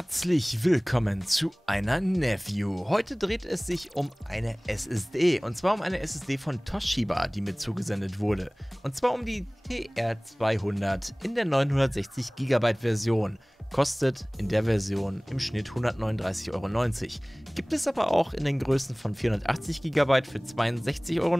Herzlich willkommen zu einer Neview. Heute dreht es sich um eine SSD und zwar um eine SSD von Toshiba, die mir zugesendet wurde. Und zwar um die TR200 in der 960 GB Version. Kostet in der Version im Schnitt 139,90 Euro. Gibt es aber auch in den Größen von 480 GB für 62,90 Euro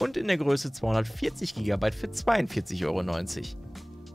und in der Größe 240 GB für 42,90 Euro.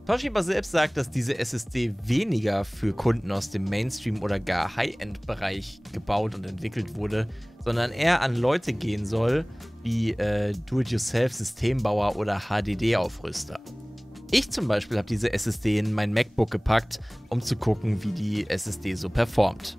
Toshiba selbst sagt, dass diese SSD weniger für Kunden aus dem Mainstream- oder gar High-End-Bereich gebaut und entwickelt wurde, sondern eher an Leute gehen soll, wie äh, Do-it-yourself-Systembauer oder HDD-Aufrüster. Ich zum Beispiel habe diese SSD in mein MacBook gepackt, um zu gucken, wie die SSD so performt.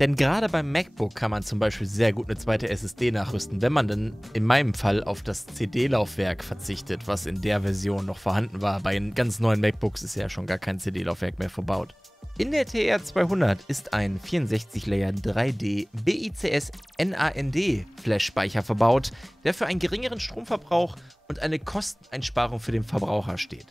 Denn gerade beim MacBook kann man zum Beispiel sehr gut eine zweite SSD nachrüsten, wenn man dann in meinem Fall auf das CD-Laufwerk verzichtet, was in der Version noch vorhanden war. Bei ganz neuen MacBooks ist ja schon gar kein CD-Laufwerk mehr verbaut. In der TR200 ist ein 64-Layer 3D BICS NAND Flash-Speicher verbaut, der für einen geringeren Stromverbrauch und eine Kosteneinsparung für den Verbraucher steht.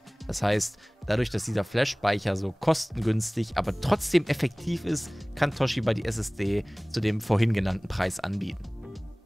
Das heißt, dadurch, dass dieser Flash-Speicher so kostengünstig, aber trotzdem effektiv ist, kann Toshiba die SSD zu dem vorhin genannten Preis anbieten.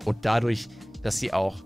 Und dadurch, dass sie auch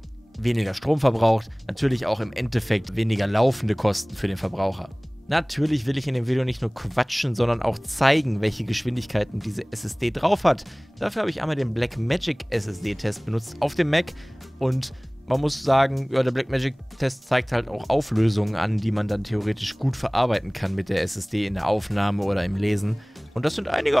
weniger Strom verbraucht, natürlich auch im Endeffekt weniger laufende Kosten für den Verbraucher. Natürlich will ich in dem Video nicht nur quatschen, sondern auch zeigen, welche Geschwindigkeiten diese SSD drauf hat. Dafür habe ich einmal den Blackmagic SSD-Test benutzt auf dem Mac und man muss sagen, ja, der Blackmagic-Test zeigt halt auch Auflösungen an, die man dann theoretisch gut verarbeiten kann mit der SSD in der Aufnahme oder im Lesen. Und das sind einige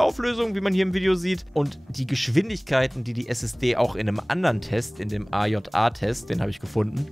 Auflösungen, wie man hier im Video sieht. Und die Geschwindigkeiten, die die SSD auch in einem anderen Test, in dem AJA-Test, den habe ich gefunden,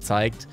zeigt,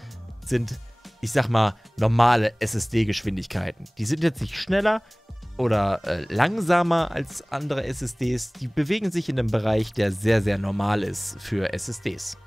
sind ich sag mal, normale SSD-Geschwindigkeiten. Die sind jetzt nicht schneller oder äh, langsamer als andere SSDs. Die bewegen sich in einem Bereich, der sehr, sehr normal ist für SSDs.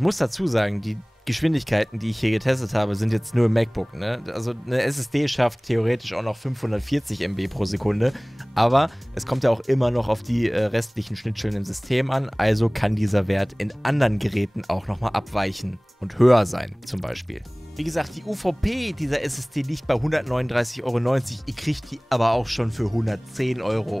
Ich muss dazu sagen, die Geschwindigkeiten, die ich hier getestet habe, sind jetzt nur im MacBook. Ne? Also eine SSD schafft theoretisch auch noch 540 MB pro Sekunde, aber es kommt ja auch immer noch auf die äh, restlichen Schnittstellen im System an, also kann dieser Wert in anderen Geräten auch nochmal abweichen und höher sein zum Beispiel. Wie gesagt, die UVP dieser SSD liegt bei 139,90 Euro. Ihr kriegt die aber auch schon für 110 Euro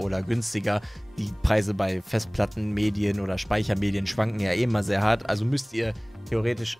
oder günstiger. Die Preise bei Festplatten, Medien oder Speichermedien schwanken ja eh immer sehr hart. Also müsst ihr theoretisch,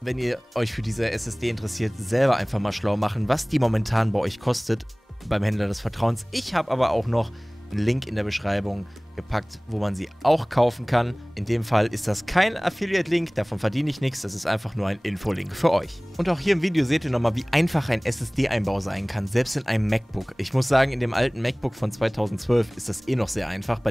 wenn ihr euch für diese SSD interessiert, selber einfach mal schlau machen, was die momentan bei euch kostet beim Händler des Vertrauens. Ich habe aber auch noch einen Link in der Beschreibung gepackt, wo man sie auch kaufen kann. In dem Fall ist das kein Affiliate-Link, davon verdiene ich nichts, das ist einfach nur ein Info-Link für euch. Und auch hier im Video seht ihr nochmal, wie einfach ein SSD-Einbau sein kann, selbst in einem MacBook. Ich muss sagen, in dem alten MacBook von 2012 ist das eh noch sehr einfach, bei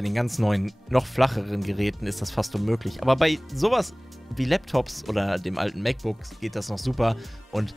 den ganz neuen, noch flacheren Geräten ist das fast unmöglich. Aber bei sowas wie Laptops oder dem alten MacBook geht das noch super und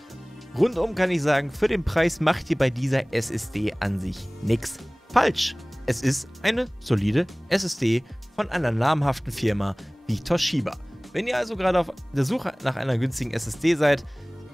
Rundum kann ich sagen, für den Preis macht ihr bei dieser SSD an sich nichts falsch. Es ist eine solide SSD von einer namhaften Firma wie Toshiba. Wenn ihr also gerade auf der Suche nach einer günstigen SSD seid,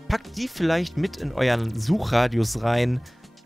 packt die vielleicht mit in euren Suchradius rein,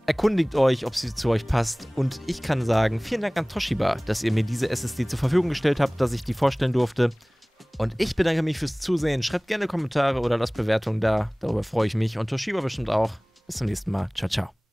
erkundigt euch, ob sie zu euch passt und ich kann sagen, vielen Dank an Toshiba, dass ihr mir diese SSD zur Verfügung gestellt habt, dass ich die vorstellen durfte. Und ich bedanke mich fürs Zusehen. Schreibt gerne Kommentare oder lasst Bewertungen da. Darüber freue ich mich und Toshiba bestimmt auch. Bis zum nächsten Mal. Ciao, ciao.